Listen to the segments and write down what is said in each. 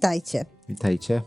Witajcie. Witajcie.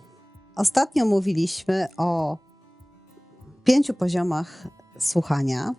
Ostatnio mówiliśmy o pięciu poziomach słuchania.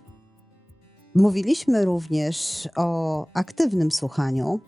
Mówiliśmy również o aktywnym słuchaniu,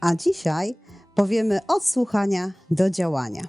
a dzisiaj powiemy od słuchania do działania.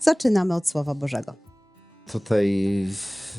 Zaczynamy od Słowa Bożego. Tutaj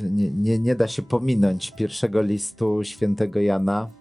nie, nie, nie da się pominąć pierwszego listu świętego Jana,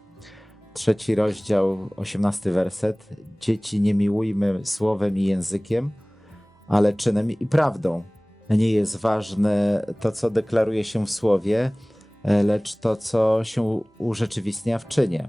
trzeci rozdział, osiemnasty werset. Dzieci, nie miłujmy słowem i językiem, ale czynem i prawdą. Nie jest ważne to, co deklaruje się w słowie, e, lecz to, co się urzeczywistnia w czynie.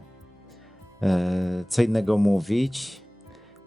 E, Co innego mówić,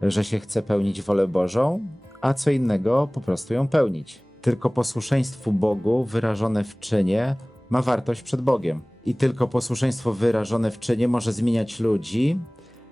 że się chce pełnić wolę Bożą, a co innego po prostu ją pełnić. Tylko posłuszeństwu Bogu wyrażone w czynie ma wartość przed Bogiem. I tylko posłuszeństwo wyrażone w czynie może zmieniać ludzi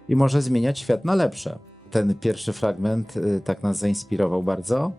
i może zmieniać świat na lepsze. Ten pierwszy fragment y, tak nas zainspirował bardzo.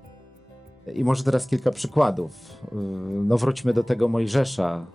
I może teraz kilka przykładów. Y, No wróćmy do tego Mojżesza,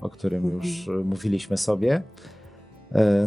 o którym Mhm. już y, mówiliśmy sobie.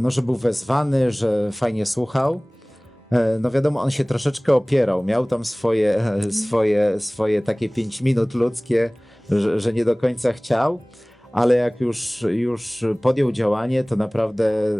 No, że był wezwany, że fajnie słuchał. No wiadomo, on się troszeczkę opierał. Miał tam swoje, e, swoje, swoje takie pięć minut ludzkie, że, że nie do końca chciał, ale jak już, już podjął działanie, to naprawdę y,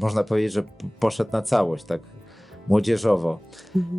można powiedzieć, że poszedł na całość, tak młodzieżowo.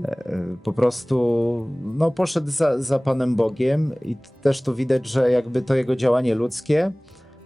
E, Po prostu no, poszedł za, za Panem Bogiem i też tu widać, że jakby to jego działanie ludzkie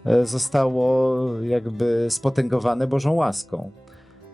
e, zostało jakby spotęgowane Bożą łaską.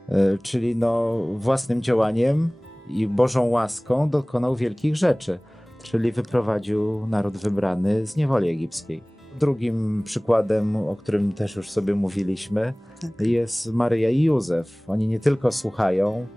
E, Czyli no, własnym działaniem i Bożą łaską dokonał wielkich rzeczy, czyli wyprowadził naród wybrany z niewoli egipskiej. Drugim przykładem, o którym też już sobie mówiliśmy, Tak. jest Maryja i Józef. Oni nie tylko słuchają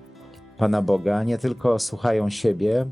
Pana Boga, nie tylko słuchają siebie,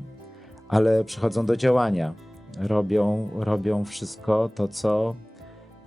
ale przechodzą do działania. Robią, robią wszystko to, co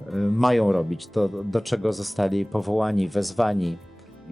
y, mają robić, to do czego zostali powołani, wezwani.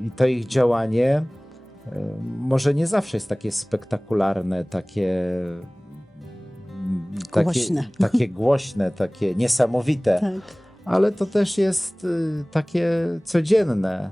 I to ich działanie y, może nie zawsze jest takie spektakularne, takie takie Głośne. takie, głośne, takie niesamowite Tak. ale to też jest y, takie codzienne.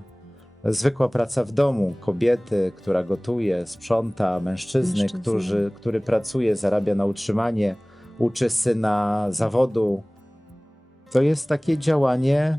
Zwykła praca w domu, kobiety, która gotuje, sprząta, mężczyzny. Którzy, który pracuje, zarabia na utrzymanie, uczy syna zawodu. To jest takie działanie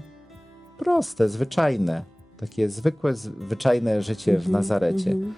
proste, zwyczajne. Takie zwykłe, zwyczajne życie w Mhm, Nazarecie. mhm.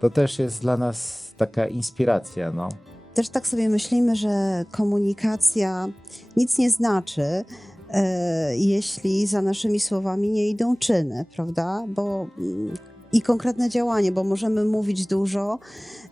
To też jest dla nas taka inspiracja. No. Też tak sobie myślimy, że komunikacja nic nie znaczy, e, jeśli za naszymi słowami nie idą czyny, prawda? Bo mm, i konkretne działanie, bo możemy mówić dużo,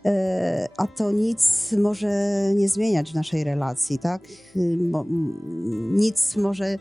e, a to nic może nie zmieniać w naszej relacji, tak? Nic może e,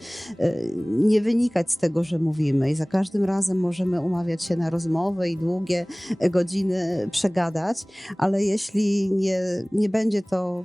nie wynikać z tego, że mówimy i za każdym razem możemy umawiać się na rozmowę i długie godziny przegadać, ale jeśli nie, nie będzie to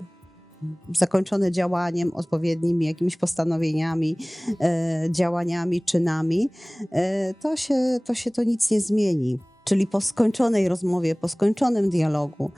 zakończone działaniem, odpowiednimi jakimiś postanowieniami, e, działaniami, czynami, e, to, się, to się to nic nie zmieni. Czyli po skończonej rozmowie, po skończonym dialogu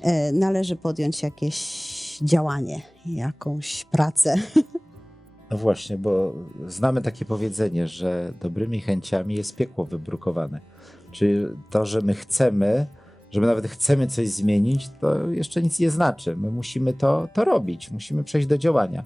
e, należy podjąć jakieś działanie, jakąś pracę. No właśnie, bo znamy takie powiedzenie, że dobrymi chęciami jest piekło wybrukowane. Czyli to, że my chcemy, że my nawet chcemy coś zmienić, to jeszcze nic nie znaczy. My musimy to, to robić, musimy przejść do działania.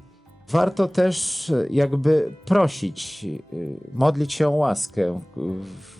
Warto też jakby prosić, y, modlić się o łaskę,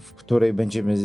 w której będziemy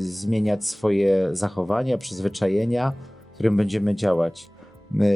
zmieniać swoje zachowania, przyzwyczajenia, w którym będziemy działać.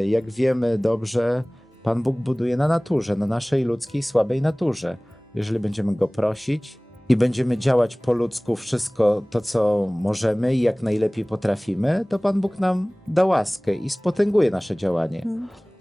Jak wiemy dobrze, Pan Bóg buduje na naturze, na naszej ludzkiej, słabej naturze. Jeżeli będziemy Go prosić i będziemy działać po ludzku wszystko to, co możemy i jak najlepiej potrafimy, to Pan Bóg nam da łaskę i spotęguje nasze działanie.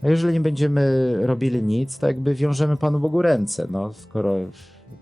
A jeżeli nie będziemy robili nic, to jakby wiążemy Panu Bogu ręce. No, skoro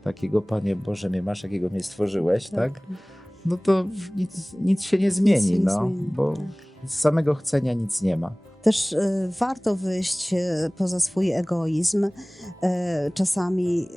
takiego Panie Boże mnie masz, jakiego mnie stworzyłeś, tak? No to nic, nic się nie zmieni, się nie no, zmieni, bo tak. z samego chcenia nic nie ma. Też e, warto wyjść e, poza swój egoizm. E, Czasami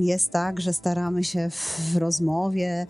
jest tak, że staramy się w rozmowie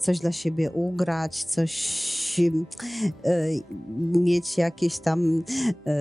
coś dla siebie ugrać, coś e, mieć jakieś tam,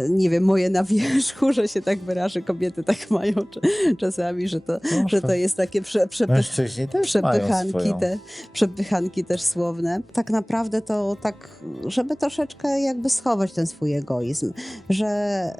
nie wiem, moje na wierzchu, że się tak wyrażę. Kobiety tak mają cz- czasami, że to, że to jest takie prze, przepych, przepychanki, te, przepychanki też słowne. Tak naprawdę to tak, żeby troszeczkę jakby schować ten swój egoizm, że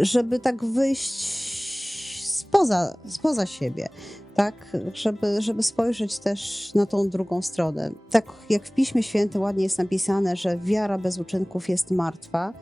żeby tak wyjść spoza, spoza siebie. Tak, żeby, żeby spojrzeć też na tą drugą stronę. Tak jak w Piśmie Świętym ładnie jest napisane, że wiara bez uczynków jest martwa,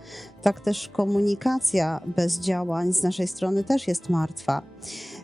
tak też komunikacja bez działań z naszej strony też jest martwa.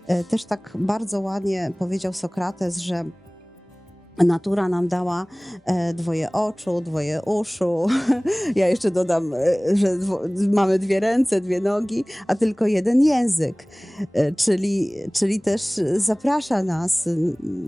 E, Też tak bardzo ładnie powiedział Sokrates, że natura nam dała e, dwoje oczu, dwoje uszu. Ja jeszcze dodam, e, że mamy dwie ręce, dwie nogi, a tylko jeden język. E, Czyli, czyli też zaprasza nas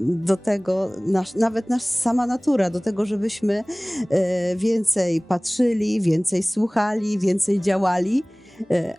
do tego, nasz, nawet nasza sama natura, do tego, żebyśmy więcej patrzyli, więcej słuchali, więcej działali,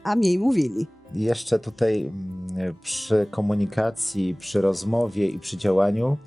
a mniej mówili. Jeszcze tutaj mm, przy komunikacji, przy rozmowie i przy działaniu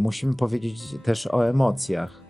musimy powiedzieć też o emocjach.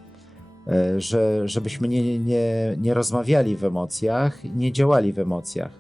E, Że, żebyśmy nie, nie, nie rozmawiali w emocjach, nie działali w emocjach.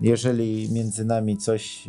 Jeżeli między nami coś,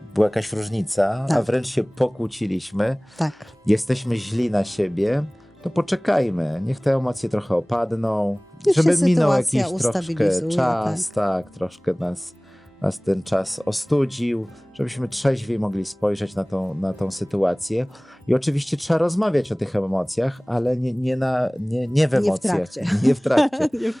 była jakaś różnica, a Tak. wręcz się pokłóciliśmy, Tak. jesteśmy źli na siebie, to poczekajmy. Niech te emocje trochę opadną, Niech żeby minął jakiś troszkę czas, tak. troszkę nas, nas ten czas ostudził, żebyśmy trzeźwiej mogli spojrzeć na tą, na tą sytuację. I oczywiście trzeba rozmawiać o tych emocjach, ale nie, nie, na, nie, nie w Nie w emocjach. trakcie. Nie w trakcie. Nie w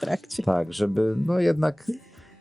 trakcie. Tak, żeby no jednak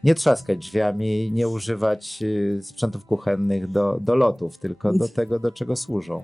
nie trzaskać drzwiami, nie używać y, sprzętów kuchennych do, do lotów, tylko do tego, do czego służą.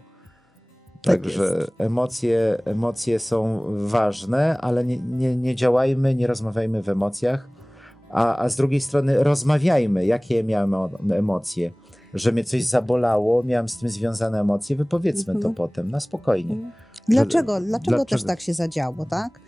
Tak Także emocje, emocje są ważne, ale nie, nie, nie działajmy, nie rozmawiajmy w emocjach, a, a z drugiej strony rozmawiajmy, jakie miałem emocje. Że mnie coś zabolało, miałem z tym związane emocje, wypowiedzmy to Mhm. potem, na spokojnie. Dlaczego, dlaczego też dlaczego? tak się zadziało, tak?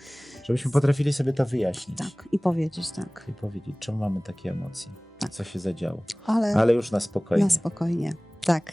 Żebyśmy potrafili sobie to wyjaśnić Tak, i powiedzieć tak. i powiedzieć, czemu mamy takie emocje, Tak. co się zadziało. Ale, Ale już na spokojnie. na spokojnie. Tak.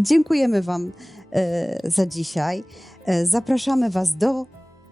Dziękujemy Wam e, za dzisiaj. E, zapraszamy Was do,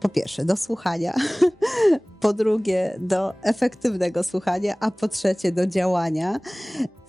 po pierwsze, do słuchania, po drugie, do efektywnego słuchania, a po trzecie, do działania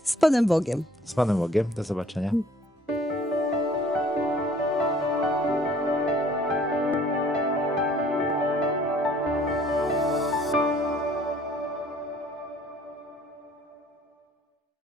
z Panem Bogiem. Z Panem Bogiem, do zobaczenia.